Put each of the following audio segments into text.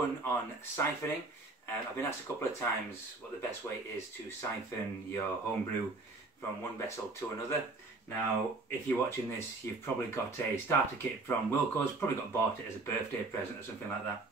on siphoning. Um, I've been asked a couple of times what the best way is to siphon your homebrew from one vessel to another. Now, if you're watching this, you've probably got a starter kit from Wilko's, probably got bought it as a birthday present or something like that.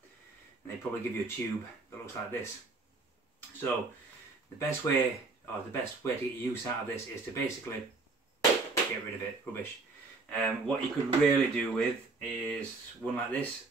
And they probably give you a tube that looks like this. So, the best way, or the best way to get use out of this is to basically get rid of it, rubbish. Um, what you could really do with is one like this.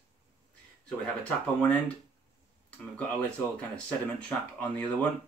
So we have a tap on one end and we've got a little kind of sediment trap on the other one.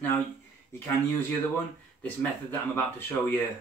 Now you can use the other one. This method that I'm about to show you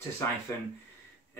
to siphon,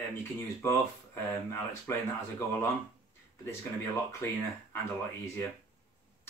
um, you can use both. Um, I'll explain that as I go along. But this is going to be a lot cleaner and a lot easier.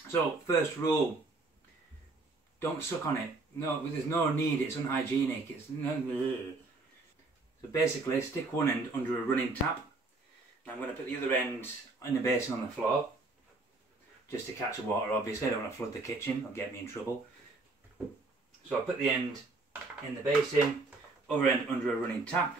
So first rule, don't suck on it. No, there's no need, it's unhygienic. It's so basically, stick one end under a running tap. I'm going to put the other end in the basin on the floor, just to catch the water. Obviously, I don't want to flood the kitchen; it'll get me in trouble. So I put the end in the basin, other end under a running tap,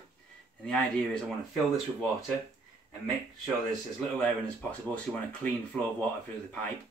and the idea is I want to fill this with water and make sure there's as little air in as possible. So you want a clean flow of water through the pipe,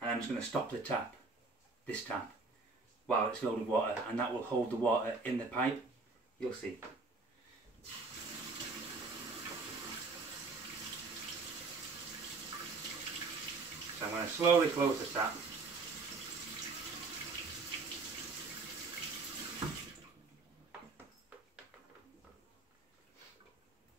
and I'm just going to stop the tap, this tap, while it's filled with water, and that will hold the water in the pipe. You'll see. So I'm going to slowly close the tap.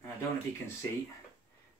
And I don't know if you can see,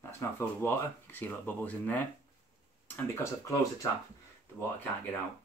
that's now filled with water. You can see a little bubbles in there. And because I've closed the tap, the water can't get out.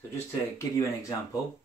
So just to give you an example,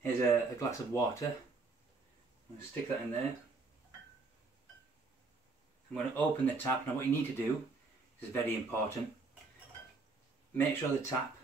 here's a, a glass of water. I'm going to stick that in there. I'm going to open the tap. Now what you need to do is very important. Make sure the tap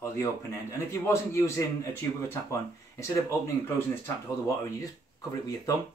or the open end, and if you wasn't using a tube with a tap on, instead of opening and closing this tap to hold the water in, you just cover it with your thumb.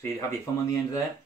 So you have your thumb on the end there.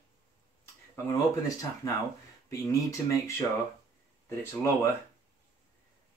I'm going to open this tap now, but you need to make sure that it's lower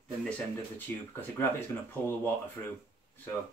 than this end of the tube because the gravity is going to pull the water through. So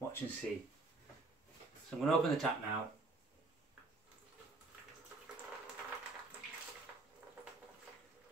watch and see. So I'm going to open the tap now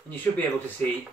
and you should be able to see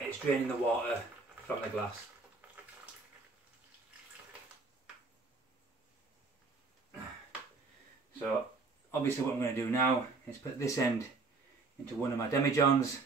it's draining the water from the glass. So obviously what I'm going to do now is put this end into one of my demijohns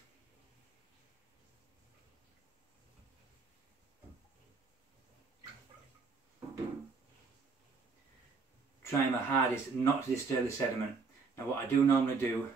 trying my hardest not to disturb the sediment. Now what I do normally do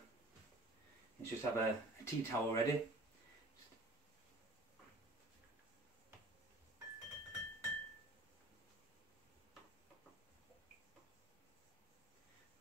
is just have a tea towel ready.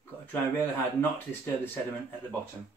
Got to try really hard not to disturb the sediment at the bottom.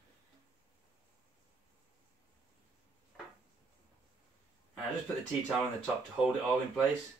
And I just put the tea towel on the top to hold it all in place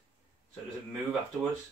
so it doesn't move afterwards.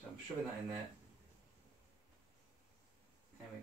So I'm shoving that in there.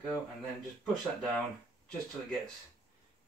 Go, and then just push that down just till it gets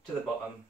to the bottom.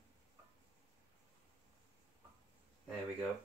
There we go.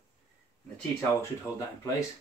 And the tea towel should hold that in place.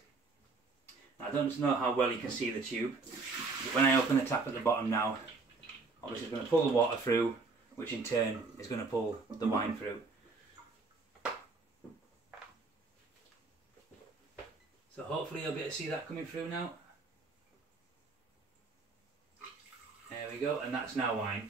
I don't know how well you can see the tube, but when I open the tap at the bottom now, obviously it's going to pull the water through, which in turn is going to pull the wine through. So hopefully you'll be able to see that coming through now. There we go, and that's now wine.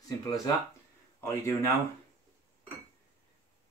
Simple as that. All you do now,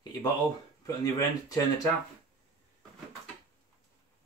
get your bottle, put it on the other end, turn the tap.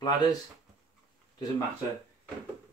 Bladders, doesn't matter.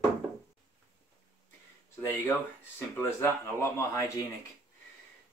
So there you go, simple as that and a lot more hygienic.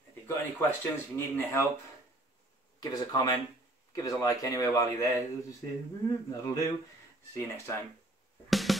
If you've got any questions, if you need any help, give us a comment, give us a like anyway while you're there. That'll do. See you next time you